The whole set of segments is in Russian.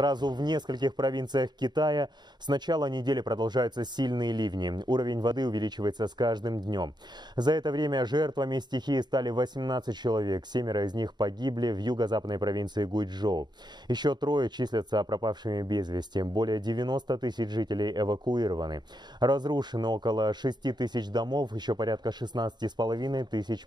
Сразу в нескольких провинциях Китая с начала недели продолжаются сильные ливни. Уровень воды увеличивается с каждым днем. За это время жертвами стихии стали 18 человек. Семеро из них погибли в юго-западной провинции Гуйчжоу. Еще трое числятся пропавшими без вести. Более 90 тысяч жителей эвакуированы. Разрушено около 6 тысяч домов, еще порядка 16,5 тысяч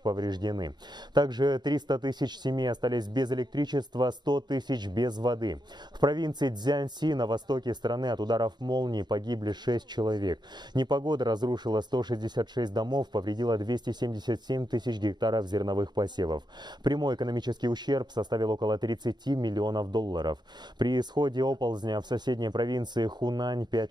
повреждены. Также 300 тысяч семей остались без электричества, 100 тысяч без воды. В провинции Цзянси на востоке страны от ударов молнии погибли 6 человек. Непогода разрушила 166 домов, повредила 277 тысяч гектаров зерновых посевов. Прямой экономический ущерб составил около 30 миллионов долларов. При исходе оползня в соседней провинции Хунань 5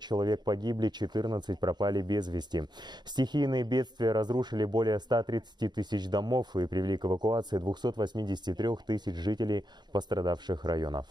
человек погибли, 14 пропали без вести. Стихийные бедствия разрушили более 130 тысяч домов и привели к эвакуации 283 тысяч жителей пострадавших районов.